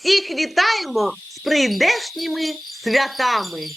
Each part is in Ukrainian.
Всіх вітаємо з прийдешніми святами.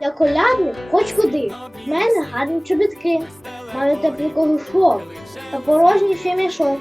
Я колядник хоч куди. В мене гарні чобітки. Маю теплий кожушок та порожній ще мішок.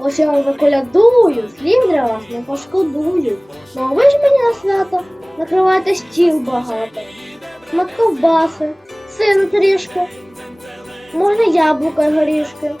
Ось я вам заколядую, слів для вас не пошкодую. Ну а ви ж мені на свято накривайте стіл багато. Смак ковбаси, сину трішки. Можна яблука й горішки.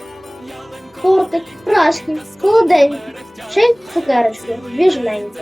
Тортик, прашки, холоденькі, ще й цукерочки, біжненькі.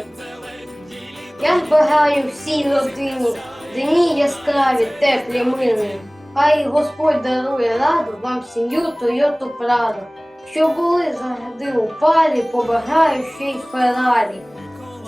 Я збагаю всій родині, дні яскраві, теплі, милі. Хай Господь дарує раду вам сім'ю Тойоту Праду. Що були завжди у парі, побагаю ще й Феррарі.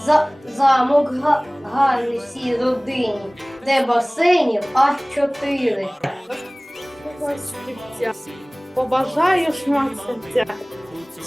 За, замок га, гарний всій родині, де басейнів аж чотири. Побажаю шмат серця.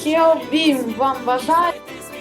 Ще обійм вам бажаю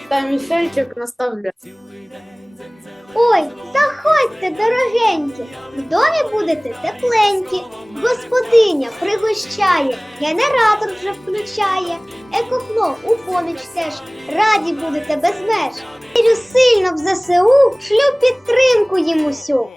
та мішечок наставляю. Ой, заходьте, дорогенькі, в домі будете тепленькі. Господиня пригощає, генератор вже включає, екофло у поміч теж. Раді будете без меж. Вірю сильно в ЗСУ, шлю підтримку їм усю.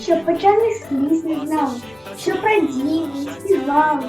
Щоб печальних сліз не знали, щоб раділи, співали.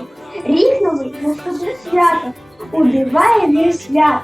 Рік новий наступне свято, убиває вір свят.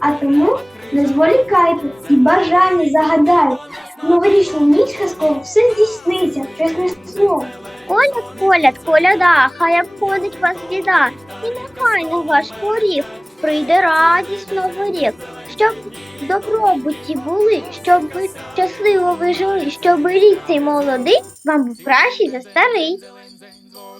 А тому не зволікайте і бажання загадайте. Новорічну ніч казково все здійсниться, чесне слово. Коляд, коляд, коляда, хай обходить вас біда, і нехай на ваш поріг прийде радість новий рік, щоб добробуті були, щоб ви щасливо ви жили, щоб рік цей молодий вам був кращий за старий.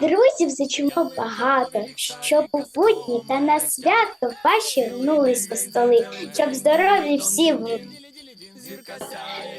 Друзів зачимо багато, щоб у будні та на свято ваші рнулись у столи, щоб здорові всі були.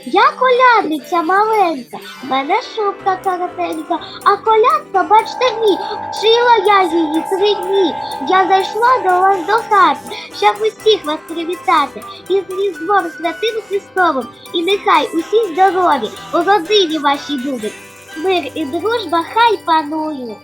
Я колядниця маленька, мене шубка коротенька, а колядка, бачте мій, вчила я її три дні. Я зайшла до вас до хати, щоб усіх вас привітати, і з різдвом святим Христовим, і нехай усі здорові, у родині вашій будуть. Мир і дружба хай панують.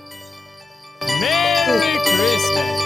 Merry Christmas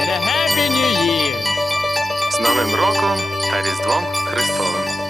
and a Happy New Year! З Новим роком та Різдвом Христовим.